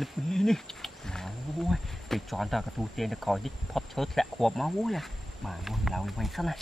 លឹបនេះនេះអូយពេលជន់តើកទូទៀនទៅក្រោយនេះផុតឈើធ្លាក់គ្រាប់មកអូយបាទមកឡើងវិញសិនណា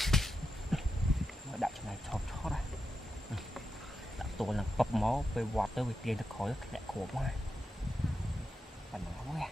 មកដាក់ឆ្នៃឆោតឆោតណាដាក់ទួលនឹងពឹបមកពេលវត្តទៅវាទៀនទៅក្រោយធ្លាក់គ្រាប់មកប៉ណ្ណឹងអូយ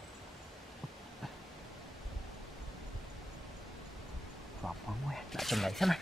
គ្រាប់មកអូយដាក់ចំណៃសិនណា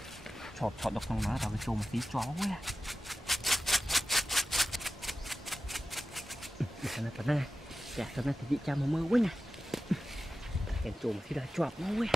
ឆោតឆោតដល់ក្នុងណាដល់វាចូលមកទីជាប់អូយ đi sang đây này kẹt sang đây thì bị cha mà mơ quá nè em chùm thì đã chọp nó quá.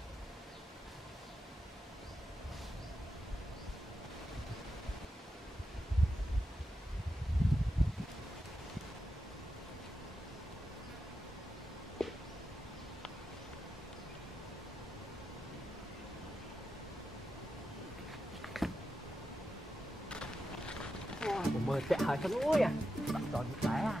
mơ chạy hơi cho lỗi à. Bạn trò gì cái à.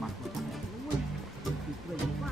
Mặt một thằng lỗi thì cười quá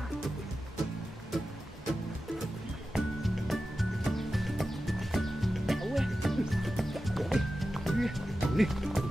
nih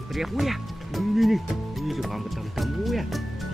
teriak gue ya ini nih ini cuma ngetam kamu ya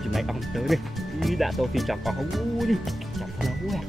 cuma om tuh nih ini đã tao thì chọc kamu nih chọc kamu ya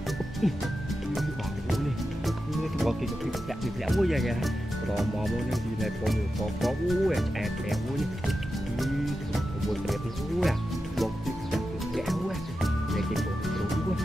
ini baru nih ini tuh kaki kaki tak dipelak gue ya ya cái ui à kìa រមមកនេះទីណែពងពងពងអូយឆ្អែតប្រែមួយនេះមួយប្រែនេះអូយបងទីប្រែអូយនេះគេពងគ្រូអូយ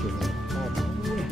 ជួយមកអូយ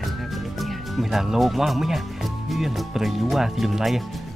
អាប្រែនេះមានឡាលោកមកមិញហ៊ានប្រយូអាទីចំណៃ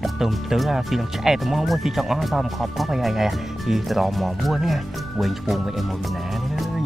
មកទៅទៅអាទីនឹងឆ្អែតទៅមកមួយទីចង់អស់តាមខប់ខប់ហើយហើយទីត្រមមកមួយនេះវិញឈ្មោះវិញអីមកណា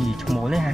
យីឈ្មោះនេះហា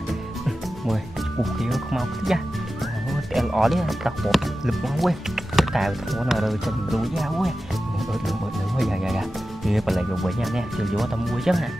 មួយឈ្មោះគេខ្មៅផ្ទះអូតែល្អនេះតាក់បងលឹបមកវិញ tại không có nào trong đuôi giáo á bự bự bự bự bây giờ giờ giờ thì bà lại cùng với nhau nha chiều vô tâm vui chứ hả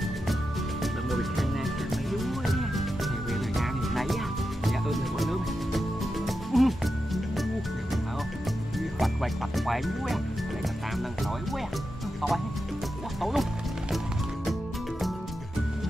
quay quạt quay quá lại cả tam đang tối quá tối quá tối luôn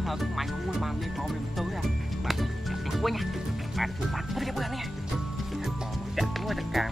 hờ cũng mạnh không mà đi phòng mình tới à bạn quá nha bạn bạn thích cái bữa này mày một trận quá tất cả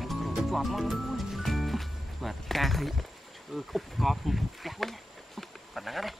ជាប់មកបាទតកាឲ្យឈើគប់កប់ផ្ទះវិញប៉ុណ្ណឹងណា